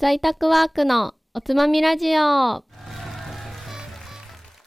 在宅ワークのおつまみラジオ。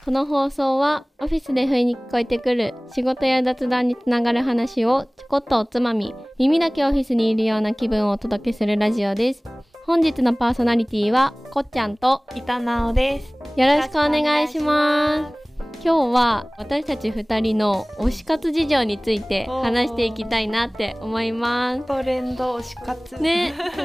この放送はオフィスで不意に聞こえてくる仕事や雑談につながる話をちょこっとおつまみ耳だけオフィスにいるような気分をお届けするラジオです。本日のパーソナリティはこっちゃんと板直です。よろしくお願いします今日は私たち2人の推し活事情について話していきたいなって思います。トレンド推し活。ね、ト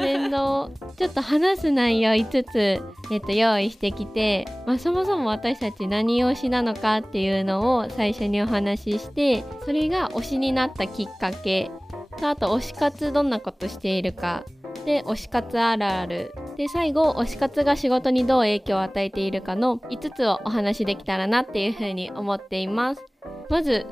レンド。をちょっと話す内容5つ、えっと、用意してきて、まあ、そもそも私たち何推しなのかっていうのを最初にお話ししてそれが推しになったきっかけとあと推し活どんなことしているか。で推し活あるあるで最後推し活が仕事にどう影響を与えているかの5つをお話しできたらなっていうふうに思っていますまず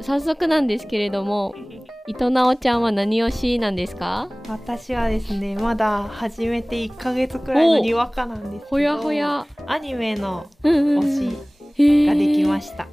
早速なんですけれども糸直ちゃんは何推しなんですか？私はですね、まだ始めて1ヶ月くらいのにわかなんですけど。ほやほや。アニメのうんうんうん推しができました。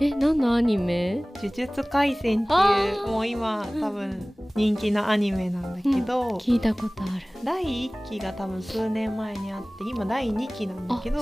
え、何のアニメ？呪術廻戦ってあいうーもう今うん多分人気のアニメなんだけど、聞いたことある。第1期が多分数年前にあって今第2期なんだあけ、ど。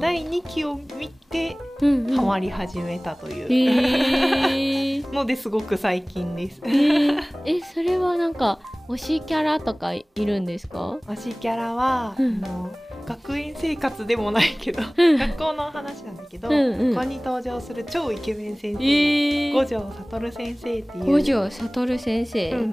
第2期を見てうんうんハマり始めたという、へー のですごく最近です。えーえ、それはなんか推しキャラとかいるんですか？推しキャラは、うんあの学園生活でもないけどうん学校の話なんだけど、うんうんここに登場する超イケメン先え生、ー五条悟先生っていう五条悟先生。うん、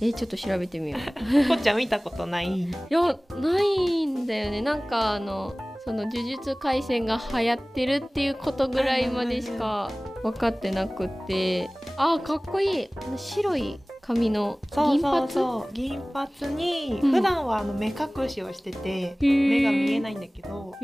え、ちょっと調べてみよう。こっちゃん見たことないいや、ないんだよね。なんかあの。その呪術廻戦が流行ってるっていうことぐらいまでしか分かってなくてあーかっこいい白い髪のそうそう銀髪そう。銀髪？に、うん。普段はあの目隠しをしてて、目が見えないんだけど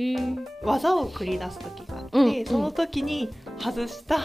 技を繰り出す時があって、うんうん。その時に外した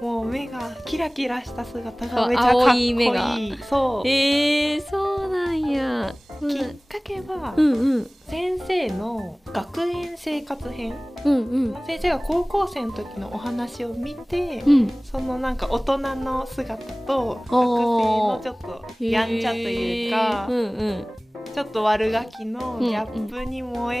もう目がキラキラした姿がめちゃかっこ青い目が。いいそう、えー、そうなんや。きっかけは、うんうん。先生の学園生活編うんうん。先生が高校生の時のお話を見て、うん。そのなんか大人の姿と学生のちょっとやんちゃというか、うんうん。ちょっと悪ガキのギャップに燃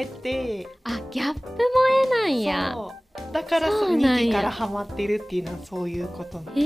えて、あギャップ萌えなんや。だからそそうなんや。2期からハマってるっていうのはそういうことなのへえ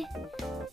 ー、そう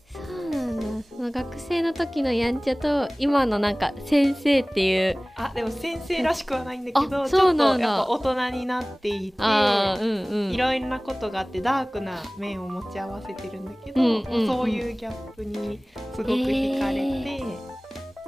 その学生の時のやんちゃと今のなんか先生っていう。あでも先生らしくはないんだけどあちょっとやっぱ大人になっていてあーうんうん。いろいろなことがあってダークな面を持ち合わせてるんだけど、うんうんうん。そういうギャップにすごく惹かれて、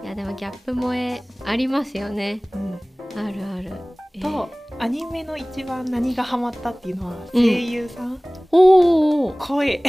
いやでもギャップ萌えありますよね。うん。あるある。えーとアニメの一番何がハマったっていうのは声優さん、おお声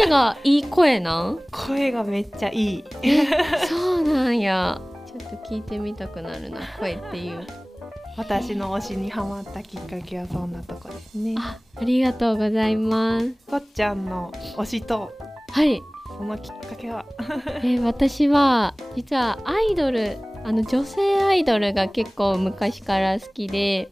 声がいい声なん？声がめっちゃいいえそうなんや。ちょっと聞いてみたくなるな声っていう。私の推しにハマったきっかけはそんなとこですねあありがとうございます。こっちゃんの推しとはい。そのきっかけは えー私は実はアイドルあの女性アイドルが結構昔から好きで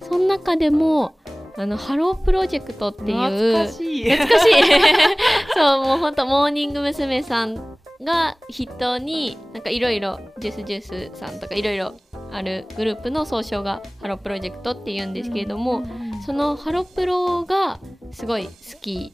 その中でもあのハロープロジェクトっていう懐かしい そうもうほんとモーニング娘。さんが筆頭になんかいろいろ Juice=Juice さんとかいろいろあるグループの総称がハロープロジェクトっていうんですけれども、そのハロプロがすごい好き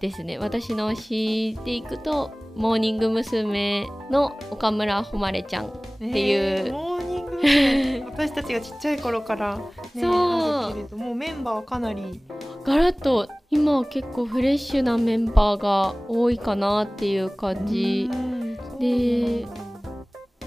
ですね私の推しでいくとモーニング娘。の岡村ほまれちゃんっていう。モーニング娘。私たちがちっちゃい頃から、ね、そう。けれどもメンバーはかなりガラッと今は結構フレッシュなメンバーが多いかなっていう感じ。うんで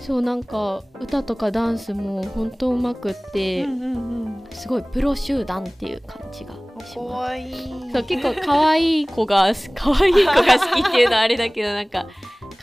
そうなんか歌とかダンスも本当うまくって、うんうんうん。すごいプロ集団っていう感じがしかます。わいい。そう結構可愛い子が可愛い子が好きっていうのはあれだけどなんか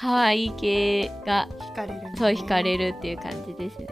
可愛い系が惹かれる、ね、そう惹かれるっていう感じですね。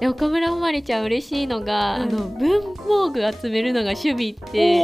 で岡村誉れちゃん嬉しいのが、うん。あの文房具集めるのが趣味って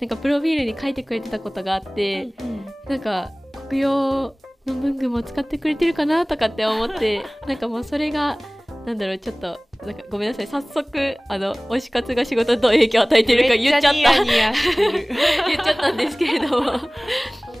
なんかプロフィールに書いてくれてたことがあって、うんなんか国用の文具も使ってくれてるかなとかって思って なんかもうそれがなんだろうちょっとなんかごめんなさい早速あの推し活が仕事にどう影響を与えてるか言っちゃった。言っちゃったんですけれども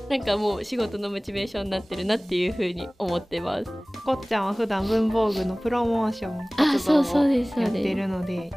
なんかもう仕事のモチベーションになってるなっていう風に思ってます。こっちゃんは普段文房具のプロモーションあ活動そうそうをやってるので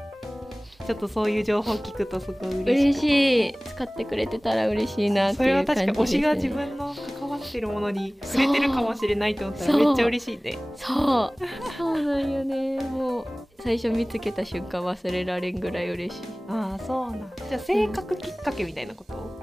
ちょっとそういう情報聞くとすごい嬉嬉しいしい。使ってくれてたら嬉しいなって。それいう感じです、ね、は確か推しが自分の関わってるものに触れてるかもしれないと思ったらそうめっちゃ嬉しいね。そう。そうなんよね。もう最初見つけた瞬間忘れられんぐらい嬉しい。ああそうなん。じゃあ性格きっかけみたいなこと、思っ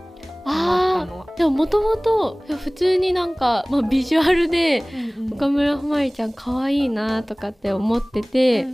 たあのは。ーでももともと普通になんか、まあ、ビジュアルで岡村ほまりちゃん可愛いなとかって思ってて、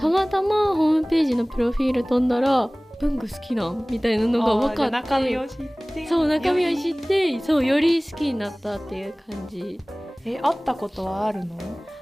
たまたまホームページのプロフィール飛んだら文具好きなんみたいなのが分かって。中身を知って。そう中身を知ってそうより好きになったっていう感じ。え会ったことはあるの？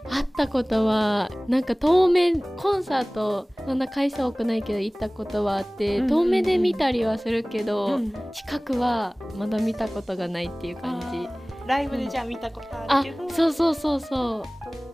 会ったことはなんか遠目コンサートそんな回数多くないけど行ったことはあって、うんうんうん。遠目で見たりはするけど、うん。近くはまだ見たことがないっていう感じ。ライブでじゃあ見たことああるけど、そうそうそうそうそ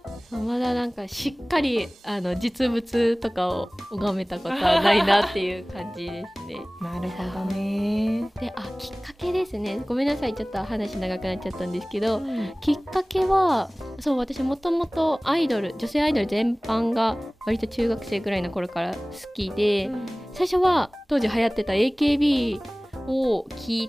うまだなんかしっかりあの実物とかを拝めたことはないなっていう感じですね。なるほどね、であきっかけですね。ごめんなさいちょっと話長くなっちゃったんですけど、うん。きっかけはそう私もともとアイドル女性アイドル全般が割と中学生ぐらいの頃から好きで、最初は当時流行ってた AKB を聞い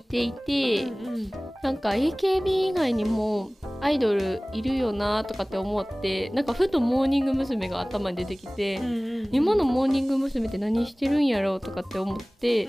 ていて、うんなんか AKB 以外にもアイドルいるよなとかって思ってなんかふとモーニング娘。が頭に出てきて、うんうん今のモーニング娘。って何してるんやろうとかって思って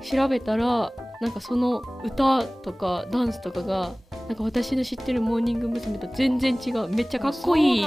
調べたらなんかその歌とかダンスとかがなんか私の知ってるモーニング娘。と全然違うめっちゃかっこいい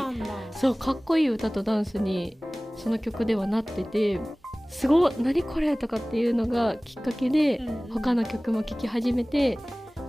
そうかっこいい歌とダンスにその曲ではなっててすごい何これとかっていうのがきっかけで、うんうん他の曲も聴き始めて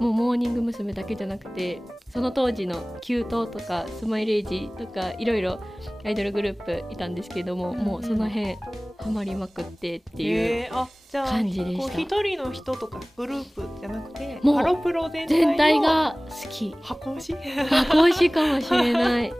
もうモーニング娘。だけじゃなくてその当時のキュートとかスマイレージとかいろいろアイドルグループいたんですけども、うんうん。もうその辺ハマりまくってっていう、感じでした。こう一人の人とかグループじゃなくてもうハロプロ全体の全体が好き。箱推し？箱推しかもしれない。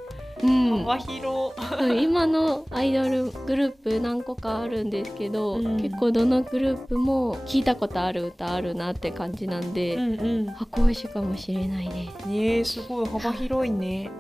うん、幅広。うん今のアイドルグループ何個かあるんですけど、うん。結構どのグループも聞いたことある歌あるなって感じなんで、んうん。箱推しかもしれないです。ねえすごい幅広いね。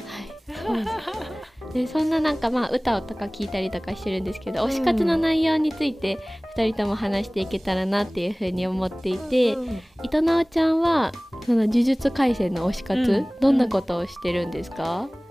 はい、でそんななんかまあ歌とか聞いたりとかしてるんですけど、推し活の内容について2人とも話していけたらなっていうふうに思っていて、うん。糸直ちゃんはその呪術廻戦の推し活、うん。どんなことをしてるんですか、うん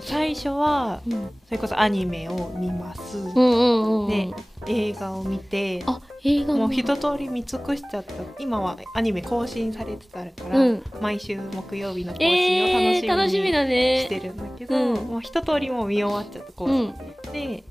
最初はうん、それこそアニメを見ます、うんうんうんで映画を見てあ映画も。う一通り見尽くしちゃった。今はアニメ更新されてたから、うん。毎週木曜日の更えー、新を楽しみに楽してるんだけど、うん。もう一通りもう見終わっちゃった。更新、うん。で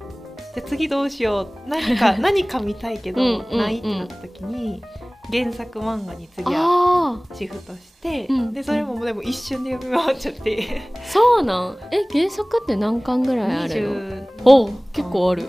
じゃあ次どうしよう。何か 何か見たいけどうんうん。ないってなった時に原作漫画に次はシフトして、うん。でそれもでも一瞬で読み終わっちゃって。そうなん？え原作って何巻ぐらいあるの？20お結構ある。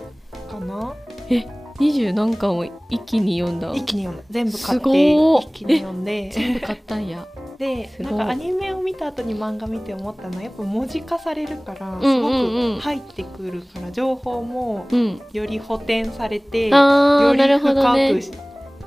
かな？え二十何巻を一気に読んだ？一気に読んだ。全部買すって一気に読んで。全部買ったんや。でなんかアニメを見た後に漫画見て思ったのはやっぱ文字化されるからすうんごうんうん。く入ってくるから情報もうん。より補填されてよりあーなるほど深ね。く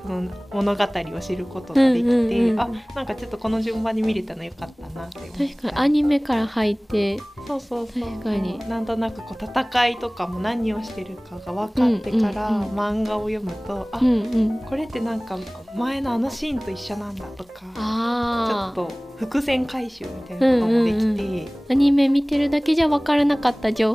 物語を知ることができて、うんうんうんあなんかちょっとこの順番に見れたのよかったなって確かにアニメから入ってそうそうそう。確かに。なんとなくこう戦いとかも何をしてるかが分かってから、うんうんうん漫画を読むとあ、うんうん。これってなんか前のあのシーンと一緒なんだとかちょっと伏線回収みたいなこともできて、うんうんアニメ見てるだけじゃ分からなかった情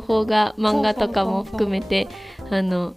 報が漫画とかも含めてあの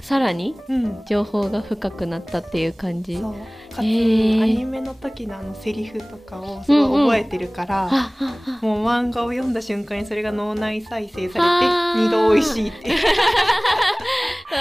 さらにうん。情報が深くなったっていう感じ。そう。かつ、へー。アニメの時のあのセリフとかをすごい覚えてるから、ああもう漫画を読んだ瞬間にそれが脳内再生されて二度美味しいって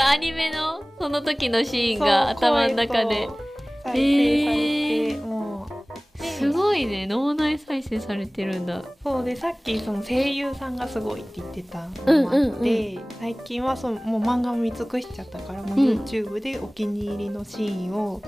あ アニメのその時のシーンが頭の中で。再生されて、へーごいね脳内再生されてるんだ。そうでさっきその声優さんがすごいって言ってたのもあって、うんうんう最近はそのもう漫画も見尽くしちゃったからもううん。YouTube でお気に入りのシーンを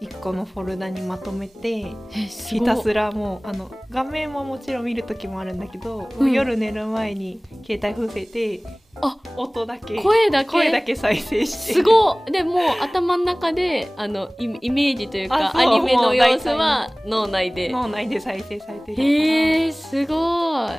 一個のフォルダにまとめてえすごいひたすらもうあの画面ももちろん見る時もあるんだけど、うん。夜寝る前に携帯伏せてあ音だけ。声だけ？声だけ再生して。すごいでもう頭の中であのイイメージというかアニメの様子は脳内で。脳内で再生されてる。へえすごい。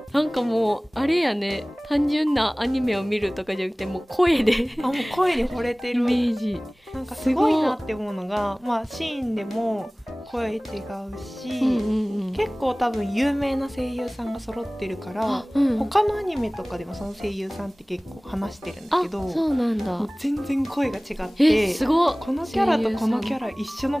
なんかもうあれやね。単純なアニメを見るとかじゃなくてもう声で。あもう声に惚れてる。イメージなんかすごいなって思うのがまあシーンでも声違うし、うんうんうん。結構多分有名な声優さんが揃ってるからあ、うん。他のアニメとかでもその声優さんって結構話してるんだあけどそうなんだ。全然声が違っえてすごっ。このキャラとこのキャララ一緒の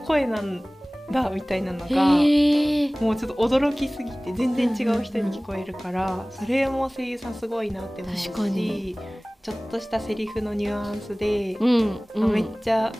声なんだみたいなのがもうちょっと驚きすぎて全然違う人に聞こえるから、それも声優さんすごいなって思うし確かに。ちょっとしたセリフのニュアンスで、うん、うん、めっちゃ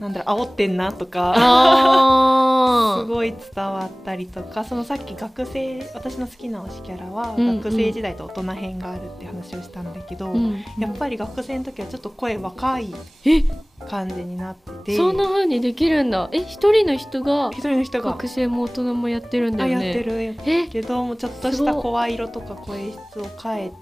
なんだろう煽ってんなとか。あ すごい伝わったりとかそのさっき学生私の好きな推しキャラは、うんうん。学生時代と大人編があるって話をしたんだけど、うん。やっぱり学生の時はちょっと声若いえ感じになってて。そんな風にできるんだ。え一人の人が一人の人が。学生も大人もやってるんだあよね。やってる。え？るけどもうちょっとした声色とか声質を変え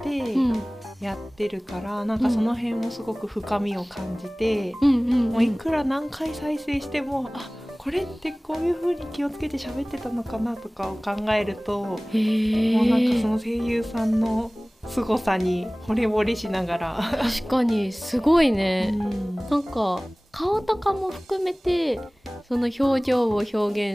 てうん。やってるから、なんかその辺もすごく深みを感じて、うんうんもういくら何回再生してもあこれってこういう風に気をつけて喋ってたのかなとかを考えるともうなんかその声優さんの凄さに惚れ惚れしながら、確かにすごいね、うん。なんか顔とかも含めてその表情を表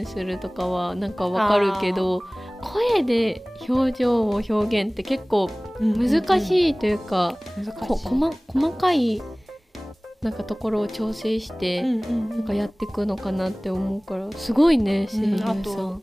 現するとかはなんかわかるけど声で表情を表現って結構難い、しいというか、難しい。こ細細かいなんかところを調整して、うんうんなんかやっていくのかなって思うからすごいね声優さん。あと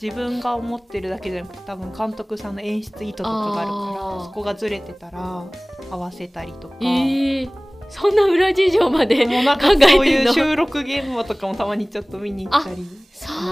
自分が思ってるだけじゃなくて多分監督さんの演出意図とかがあるからそこがずれてたら合わせたりとか、えー、そんな裏事情までもうなんかそういう収録現場とかもたまにちょっと見に行ったり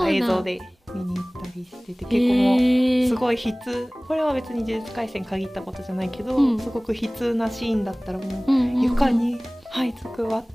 映像で見に行ったりしてて結構もうすごい筆これは別に呪術廻戦限ったことじゃないけど、うん。すごく悲痛なシーンだ這ったらもう床に這いつくばって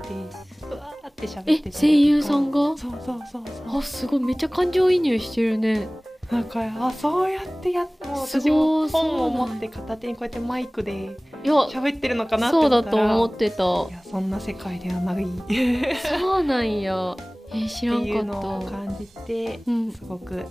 うわーって喋って声優さんが？そうそうそうそう。あすごい。めっちゃ感情移入してるね。なんかあそうやってやってもうす私ごいも本を持って片手にこうやってマイクで喋ってるのかなってそうだと思ってた。いやそんな世界ではない。ってそうなんや。えー知らんかった。を感じてうん。すごく。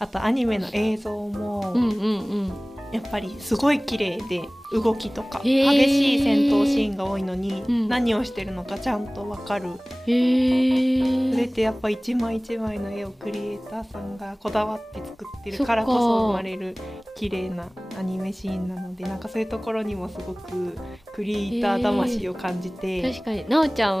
あとアニメの映像もうんうんうんやっぱりすごい綺麗で動きとか激しい戦闘シーンが多いのにうん。何をしてるのかちゃんとわかる。それってやっぱ一枚一枚の絵をクリエイターさんがこだわって作ってるからこそ生まれる綺麗なアニメシーンなのでなんかそういうところにもすごくクリエイター魂を感じて、確かに。なおちゃん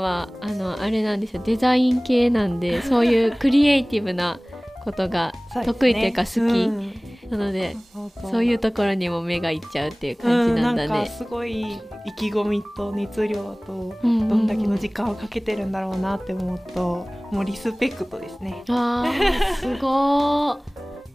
はあのあれなんですよ。デザイン系なんでそういうクリエイティブなことが 得意っていうか好き。うんなので、そういうところにも目がいっちゃうっていうう感じんなんだね。なんかすごい意気込みと熱量とどんだけの時間をかけてるんだろうなって思うともうリスペクトですね。あーすごー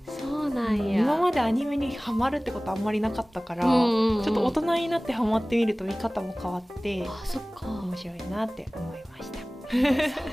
そうなんや。今までアニメにハマるってことあんまりなかったから、うんうんうんちょっと大人になってハマってみると見方も変わってあそっか面白いなって思いました。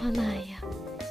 そうなんや。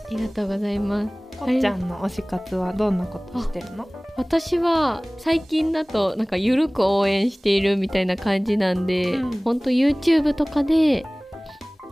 ありがとうございます。ちゃんの推し活はどんなことしてるの？私は最近だとなんかゆるく応援しているみたいな感じなんで、うんほんと YouTube とかで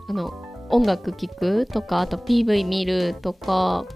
あの音楽聴くとかあと PV 見るとか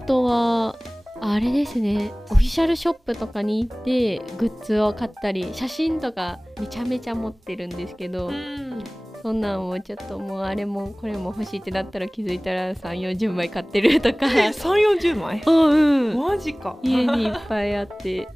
あとはあれですねオフィシャルショップとかに行ってグッズを買ったり写真とかめちゃめちゃ持ってるんですけど、ん、そんなんをちょっともうあれもこれも欲しいってなったら気づいたら3 4 0枚買ってるとか。え、三四十枚？うんうん。マジか。家にいっぱいあって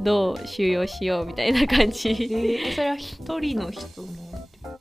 どう収容しようみたいな感えじー、それは一人の人の。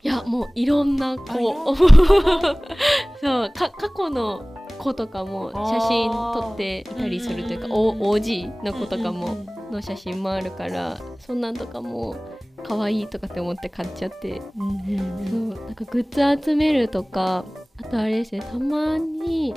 いやもういろんな子。そうか過去の子とかも写真撮っていたりするというか OG の子とかもの写真もあるからそんなんとかも可愛いとかって思って買っちゃって。うんうんうん。そうなんかグッズ集めるとかあとあれですねたまに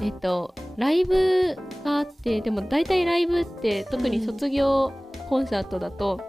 えっとライブがあってでも大体ライブって特に卒業コンサートだと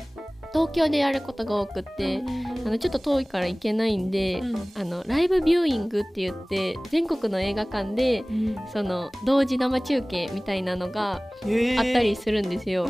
東京でやることが多くって、あのちょっと遠いから行けないんで、うん。あのライブビューイングって言って全国の映画館でうん。その同時生中継みたいなのがえ。ーあったりするんですよ。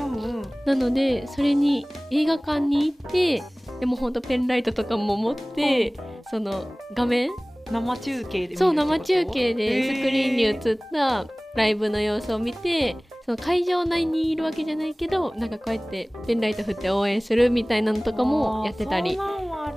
なのでそれに映画館に行ってでもほんとペンライトとかも持って、その画面生中継でそう生中継でスクリーンに映ったライブの様子を見てその会場内にいるわけじゃないけどなんかこうやってペンライト振って応援するみたいなのとかもやってたり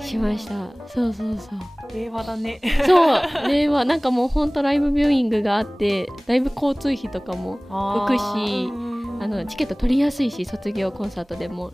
しました。そうそうそう。令和だね。そう令和。なんかもうほんとライブビューイングがあってだいぶ交通費とかも浮くしあのチケット取りやすいし卒業コンサートでも。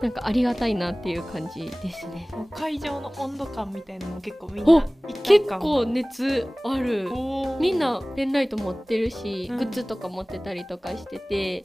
なんかありがたいなっていう感じですね。会場の温度感みたいなの結構みんな結構熱ある。みんなペンライト持ってるし、うん、グッズとか持ってたりとかしてて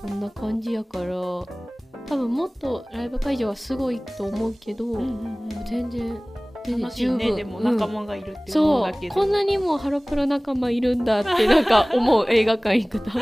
そんな感じやから多分もっとライブ会場はすごいと思うけど、うんうんうん、全然楽しいね。でも仲間がいるって思うだけで、う。ん、こんなにもハロプロ仲間いるんだってなんか思う映画館行くと。っ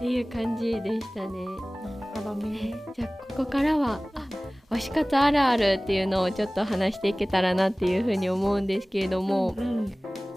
ていう感じでしたね。ね。じゃあここからはあ推し活あるあるっていうのをちょっと話していけたらなっていうふうに思うんですけれども、うんうん、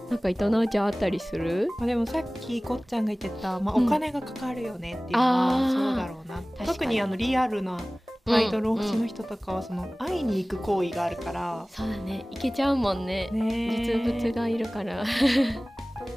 なんか伊藤直ちゃんあったりする？あでもさっきこっちゃんが言ってた、まあ、お金がかかるよねっていうのはそうだろうな、うん、特にあのリアルなアイドル推しの人とかはその会いに行く行為があるから、そうだね。行けちゃうもんね。ね実物がいるから。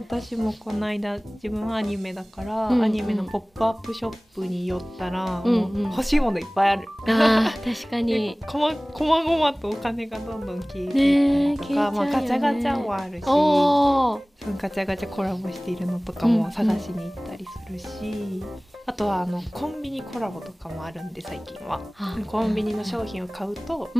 私もこの間自分はアニメだから、うんうん、アニメのポップアップショップに寄ったら、うんうん、欲しいものいっぱいある。あ 確かに。こまこまごまとお金がどんどん消えていったりとか、ね、まあ、ガチャガチャもあるしそのガチャガチャコラボしているのとかも探しに行ったりするし。うんうんあとはあのコンビニコラボとかもあるんで最近は、コンビニの商品を買うと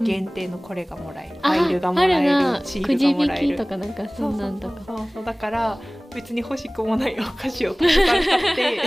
限定のこれがもらえる、ファイルがもらえるシールがもらえる。とかなんかそんなんとか。そうそうだから別に欲しくもないお菓子をたくさん買って。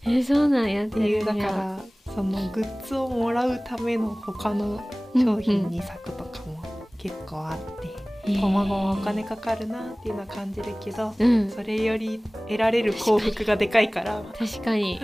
えそうなんやっていうだからそのグッズをもらうための他の商品に咲くとかも結構あって。こまごまお金かかるなっていうのは感じるけど、うん、それより得られる幸福がでかいから。確かに。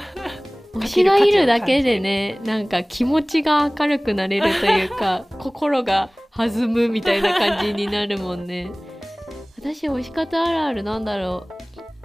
推しがいるだけでねなんか気持ちが明るくなれるというか 心が弾むみたいな感じになるもんね。私推し方あるあるなんだろ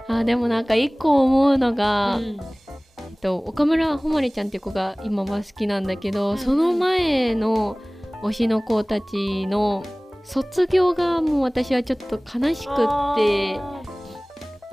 う。あでもなんか一個思うのが、うん、えっと、岡村ほまりちゃんっていう子が今は好きなんだけど、うん、その前の推しの子たちの卒業がもう私はちょっと悲しくって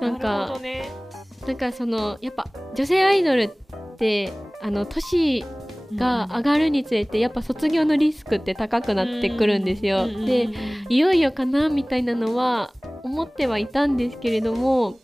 なんか、ね、なんかそのやっぱ女性アイドルってあの年が上がるにつれてやっぱ卒業のリスクって高くなってくるんですよ。でいよいよかなみたいなのは思ってはいたんですけれども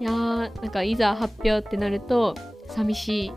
いやーなんかいざ発表ってなると寂しい。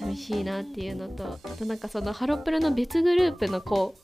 寂しいなっていうのとあとなんかそのハロプロの別グループの子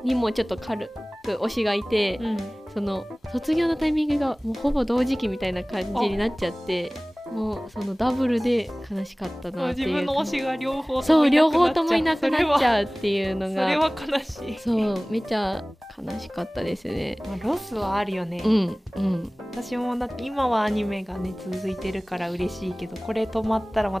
にもちょっと軽く推しがいて、うん、その卒業のタイミングがもうほぼ同時期みたいな感じになっちゃってもうそのダブルで悲しかったなっていう自分の推しが両方そう両方ともいなくなっちゃうっていうのが。それは悲しい。そうめちゃ悲しかったですね、まあ、ロスはあるよね。うんうん。私もだって今はアニメがね続いてるから嬉しいけどこれ止まったらま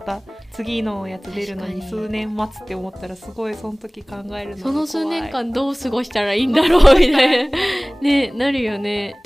た次のやつ出るのに数年待つって思ったらすごいその時考えるのその数年間どう過ごしたらいいんだろうみたいな。ねなるよね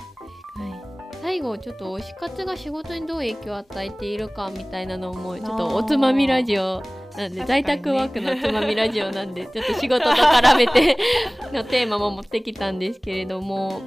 最後ちょっと推し活が仕事にどう影響を与えているかみたいなのもちょっとおつまみラジオなんで、在宅ワークのつまみラジオなんでちょっと仕事と絡めて のテーマも持ってきたんですけれども、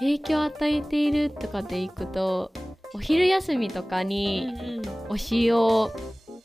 影響を与えているとかでいくとお昼休みとかに推しを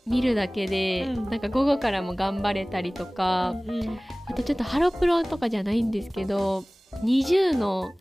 見るだけで、うん、なんか午後からも頑張れたりとか、うんうん、あとちょっとハロプロとかじゃないんですけど20の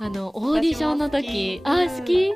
あのオーディションの時あ好き、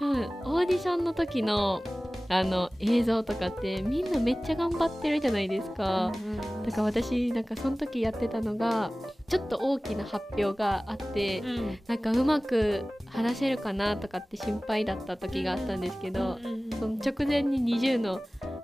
うん、オーディションの時のあの映像とかってみんなめっちゃ頑張ってるじゃないですか、うん、だから私なんかその時やってたのがちょっと大きな発表があって、うん、なんかうまく話せるかなとかって心配だった時があったんですけど、うん、その直前に20の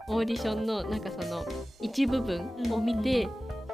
オーディションのなんかその一部分を見て、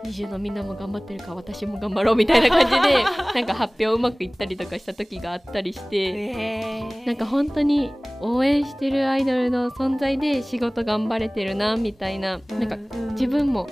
20のみんなも頑張ってるから私も頑張ろうみたいな感じで なんか発表うまくいったりとかした時があったりして、えー、なんか本当に応援してるアイドルの存在で仕事頑張れてるなみたいな,、なんか自分も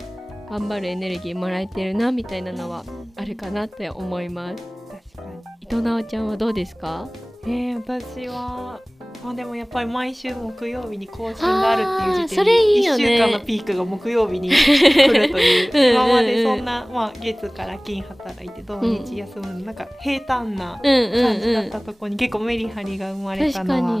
頑張るエネルギーもらえてるなみたいなのはあるかなって思います。確かに。伊藤直ちゃんはどうですか？えー、私はまあでもやっぱり毎週木曜日に更新があるっていう時点でいい1週間のピークが木曜日に来るという今までそんな、まあ、月から金働いて土日休む、うん、なんか平坦な感じだったところに結構メリハリが生まれたのは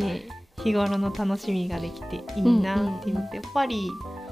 日頃の楽しみができていいなっていうのってやっぱり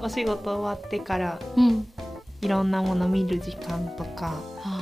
お仕事終わってから、うんいろんなもの見る時間とか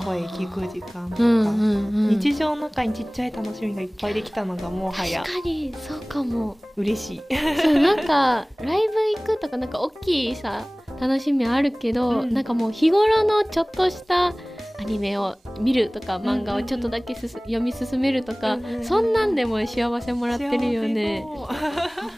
声聞く時間とか、うんうんうん、日常の中にちっちゃい楽しみがいっぱいできたのがもはや確かにそうかも。嬉しい。そうなんか ライブ行くとかなんか大きいさ楽しみあるけど、うん、なんかもう日頃のちょっとしたアニメを見るとか漫画をちょっとだけすす、読み進めるとか、うんうん、そんなんでも幸せもらってるよね。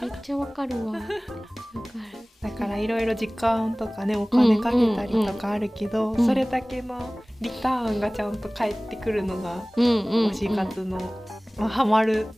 めっちゃわかるわ。だからいろいろ時間とかねお金かけたりとかあるけど、うんうんうん、それだけのリターンがちゃんと返ってくるのが推し活の、まあ、ハマる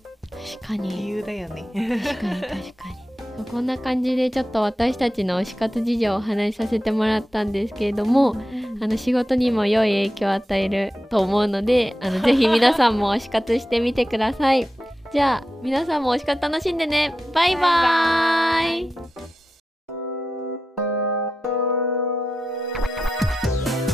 理由だよね。確かに確かにこんな感じでちょっと私たちの推し活事情をお話しさせてもらったんですけれども、うん、あの仕事にも良い影響を与えると思うのであのぜひ皆さんも推し活してみてください。じゃあ皆さんも推し活楽しんでね。バイバーイ